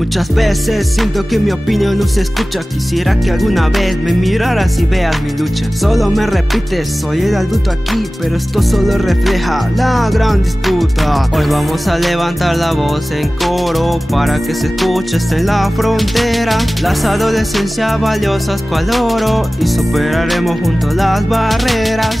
Muchas veces siento que mi opinión no se escucha. Quisiera que alguna vez me miraras y veas mi lucha. Solo me repites, soy el adulto aquí Pero esto solo refleja la gran disputa. Hoy vamos a levantar la voz en coro Para que se escuche en la frontera. Las adolescencias valiosas cual oro Y superaremos juntos las barreras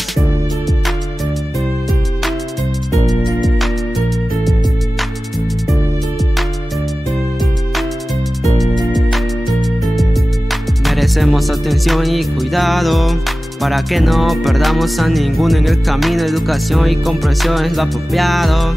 Merecemos atención y cuidado para que no perdamos a ninguno en el camino. Educación y comprensión es lo apropiado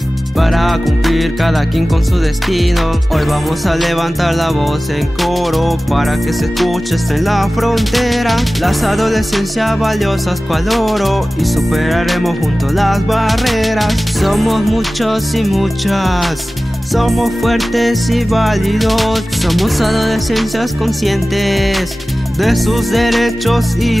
para cumplir cada quien con su destino. Hoy vamos a levantar la voz en coro para que se escuche en la frontera. Las adolescencias valiosas cual oro y superaremos juntos las barreras. Somos muchos y muchas. Somos fuertes y válidos, somos adolescencias conscientes de sus derechos y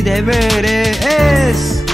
deberes.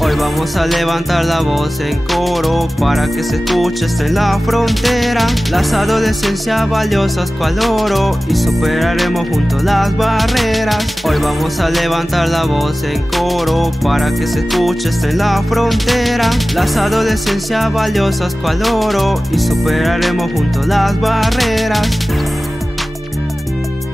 Hoy vamos a levantar la voz en coro para que se escuche en la frontera. Las adolescencias valiosas cual oro y superaremos juntos las barreras. Hoy vamos a levantar la voz en coro para que se escuche en la frontera. Las adolescencias valiosas cual oro y superaremos juntos las barreras.